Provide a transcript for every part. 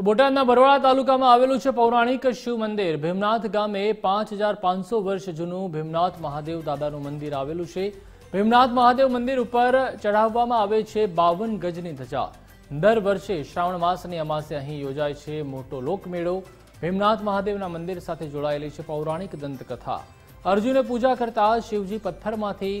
તો બોટાદના બરવાળા તાલુકામાં આવેલું છે પૌરાણિક શિવ મંદિર. ભીમનાથ ગામે પાંચ વર્ષ જૂનું ભીમનાથ મહાદેવ દાદાનું મંદિર આવેલું છે. ભીમનાથ મહાદેવ મંદિર ઉપર ચઢાવવામાં આવે છે બાવન ગજની ધજા. દર વર્ષે શ્રાવણ માસની અમાસે અહીં યોજાય છે મોટો લોકમેળો. ભીમનાથ મહાદેવના મંદિર સાથે જોડાયેલી છે પૌરાણિક દંતકથા. અર્જુને પૂજા કરતા શિવજી પથ્થરમાંથી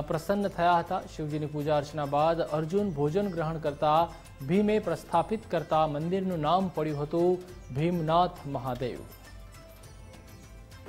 પ્રસન્ન થયા હતા. શિવજીની પૂજા અર્ચના બાદ અર્જુન ભોજન ગ્રહણ કરતા ભીમે પ્રસ્થાપિત કરતા મંદિરનું નામ પડ્યું હતું ભીમનાથ મહાદેવ.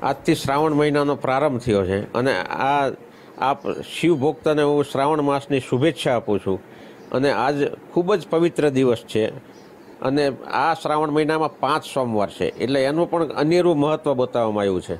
આજથી શ્રાવણ મહિનાનો પ્રારંભ થયો છે અને આ આપ શિવ ભક્તને હું શ્રાવણ માસની શુભેચ્છા આપું છું. અને આજ ખૂબ જ પવિત્ર દિવસ છે અને આ શ્રાવણ મહિનામાં પાંચ સોમવાર છે. એટલે એનું પણ અનેરું મહત્ત્વ બતાવવામાં આવ્યું છે.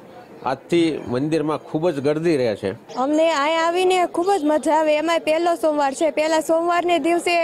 આજથી મંદિરમાં ખૂબ જ ગર્દી રહે છે. અમને અહીંયા આવીને ખૂબ જ મજા આવે. એમાં પહેલો સોમવાર છે. પહેલા સોમવારને દિવસે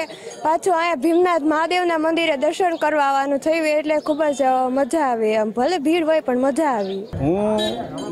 પાછું અહીંયા ભીમનાથ મહાદેવના મંદિરે દર્શન કરવા આવવાનું થયું એટલે ખૂબ જ મજા આવે. આમ ભલે ભીડ હોય પણ મજા આવી. હું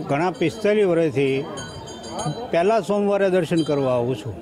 ઘણા પિસ્તાલીસ વર્ષથી પહેલાં સોમવારે દર્શન કરવા આવું છું.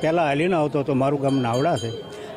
પહેલાં હાલીને આવતો હતો મારું ગામ નાવડા છે.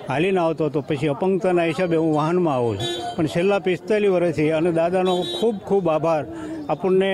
હાલીને આવતો હતો પછી અપંગતાના હિસાબે હું વાહનમાં આવું છું. પણ છેલ્લા પિસ્તાલીસ વર્ષથી અને દાદાનો ખૂબ ખૂબ આભાર. આપણને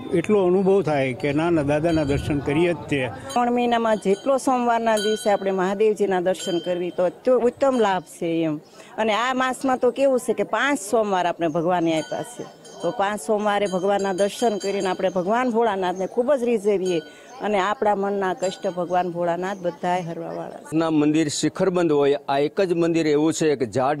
એટલો અનુભવ થાય કે ના ના દાદાના દર્શન કરીએ જ તે. ત્રણ મહિનામાં જેટલો સોમવારના દિવસે આપણે મહાદેવજીના દર્શન કરવી તો ઉત્તમ લાભ છે એમ. અને આ માસમાં તો કેવું છે કે પાંચ સોમવાર આપણે ભગવાનની આપ્યા છે. તો પાંચ સોમવારે ભગવાનના દર્શન કરીને આપણે ભગવાન ભોળાનાથને ખૂબ જ રીઝવીએ. અને આપણા મનના કષ્ટ ભગવાન ભોળાનાથ બધાય હરવાવાળા ના મંદિર શિખરબંધ હોય આ એક જ મંદિર એવું છે કે ઝાડ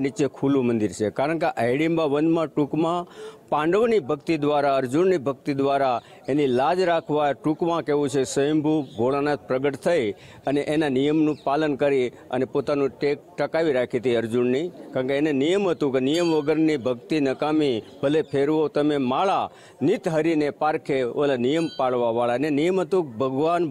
નીચે ખુલ્લું મંદિર છે. કારણ કે હૈડિંબા વનમાં ટૂંકમાં પાંડવોની ભક્તિ દ્વારા, અર્જુનની ભક્તિ દ્વારા એની લાજ રાખવા ટૂંકમાં કેવું છે, સ્વયંભૂ ભોળાનાથ પ્રગટ થઈ અને એના નિયમનું પાલન કરી અને પોતાનું ટેક ટકાવી રાખી હતી અર્જુનની. કારણ કે એને નિયમ હતું કે નિયમ વગરની ભક્તિ નકામી, ભલે ફેરવો તમે માળા, નિત હરીને પારખે ઓલા નિયમ પાળવાવાળા. ને નિયમ હતું ભગવાન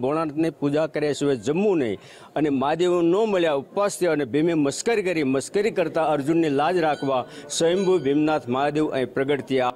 ભોળાનાથની પૂજા કર્યા સિવાય જમવું નહીં. અને મહાદેવ ન મળ્યા ઉપવાસ થયો અને ભીમે મસ્કરી કરી. મસ્કરી કરતા અર્જુનની લાજ રાખવા સ્વયંભૂ ભીમનાથ મહાદેવ અહીં પ્રગટ થયા.